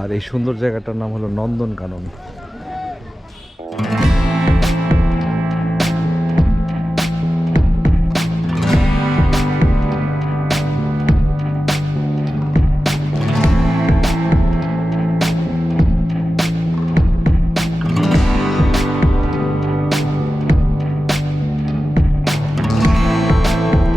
আর এই সুন্দর জায়গাটার নাম হলো নন্দনকানন।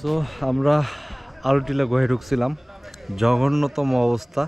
সো আমরা আলুটিলা গুহায় ঢুকছিলাম। জঘন্যতম অবস্থা।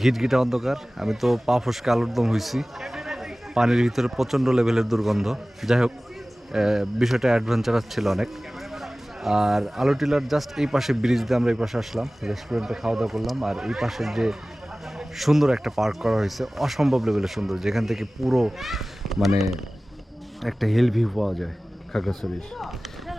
ঘিটঘিটা অন্ধকার। আমি তো পা ফসকে আলুর দম হয়েছি পানির ভিতরে প্রচণ্ড লেভেলের দুর্গন্ধ। যাই হোক বিষয়টা অ্যাডভেঞ্চারাস ছিল অনেক। আর আলুটিলার জাস্ট এই পাশে ব্রিজ দিয়ে আমরা এই পাশে আসলাম। রেস্টুরেন্টে খাওয়া দাওয়া করলাম। আর এই পাশের যে সুন্দর একটা পার্ক করা হয়েছে, অসম্ভব লেভেলের সুন্দর। যেখান থেকে পুরো মানে একটা হিল ভিউ পাওয়া যায়। খাগড়াছড়ির।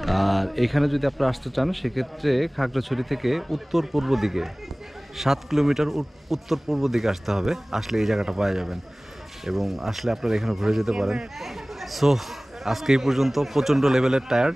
আর এখানে যদি আপনারা আসতে চান, সেক্ষেত্রে খাগড়াছড়ি থেকে উত্তর পূর্ব দিকে, সাত কিলোমিটার উত- উত্তর পূর্ব দিকে আসতে হবে। আসলে এই জায়গাটা পাওয়া যাবেন। এবং আসলে আপনারা এখানে ঘুরে যেতে পারেন। সো, আজকে এই পর্যন্ত প্রচণ্ড লেভেলের টায়ার্ড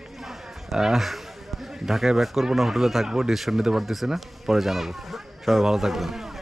ঢাকায় ব্যাক করব না, হোটেলে থাকব ডিসিশন নিতে পারতেছি না। পরে জানাব। সবাই ভালো থাকবেন।